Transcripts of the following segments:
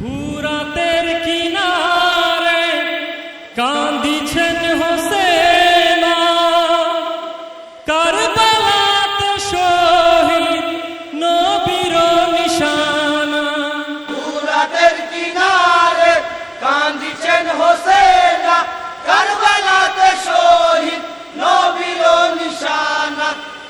ফুরাতের কিনারে কান্দিছেন হোসেনা। কারবালাতে শহীদ নবীর নিশানা। রাতের কিনারে কান্দিছেন হোসেনা। কারবালাতে শহীদ নবীর নিশানা।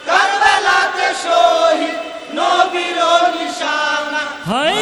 কারবালাতে শহীদ নবীর নিশানা। হায়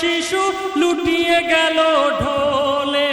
শিশু লুটিয়ে গেল ঢোলে।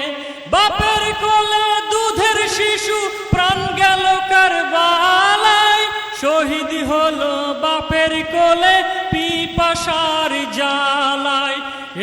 বাপের কোলে দুধের শিশু, প্রাণ গেল কারবালায়। শহীদ হলো বাপের কোলে পিপাসার জ্বালায়।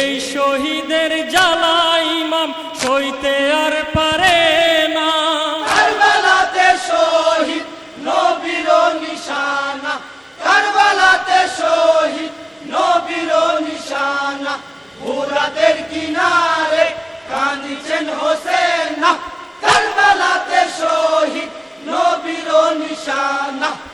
এই শহীদের জ্বালাই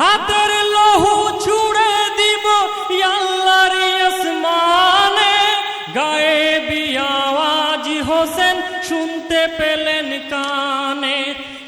হাতের লহু ছুড়ে দিব ইয়াল্লার আসমানে। গায়ে বিয়াওয়াজ হোসেন শুনতে পেলেন কানে।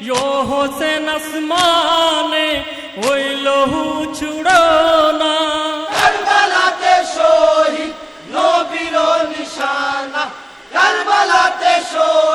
ইয়ো হোসেন আসমানে ওই লহু ছুড়ো না। কারবালাতে শহীদ নবীর নিশানা। কারবালাতে শহীদ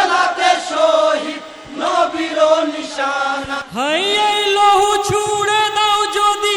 কারবালাতে শহীদ নবীর নিশানা। হাই, এই লহু ছুড়ে দাও যদি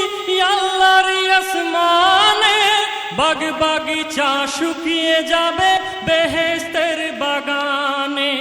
আল্লাহর আসমানে। বাগ বাগিচা শুকিয়ে যাবে বেহেস্তের বাগানে।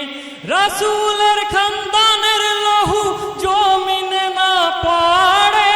রাসূলের খানদানের লহু জমিনে না পড়ে।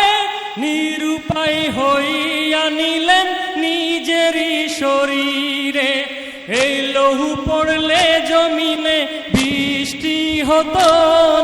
নিরুপায় হইয়া নিলেন নিজেরই শরীরে। এই লহু পড়লে জমিনে বৃষ্টি হতো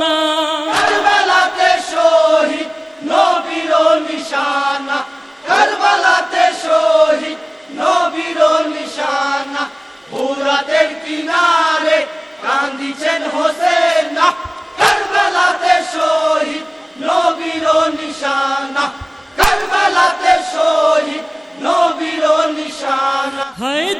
না।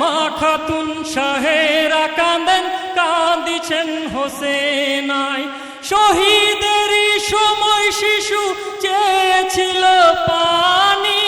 মা খাতুন সাহেরা কাঁদেন, কাঁদিছেন হোসেনায় শহীদেরই সময় শিশু চেয়েছিল পানি।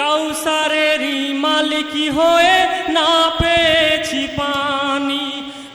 কাউসারেরই মালিকি হয়ে না পেয়েছি পানি।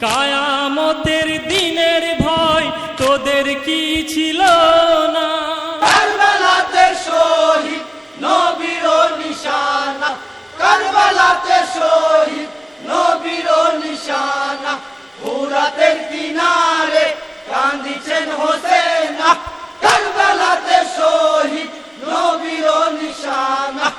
কায়ামতের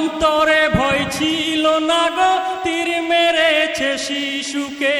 অন্তরে ভয় ছিল না গো, তীর মেরেছে শিশুকে।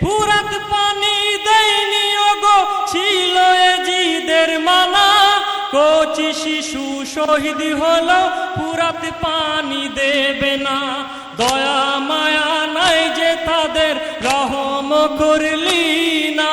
ফুরাত পানি দেয়নি গো, ছিল জিদের মানা। কচি শিশু শহীদ হলো, ফুরাত পানি দেবে না। দয়া, মায়া নাই যে তাদের, রহম করলি না।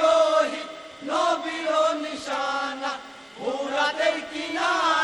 শহীদ নিশানা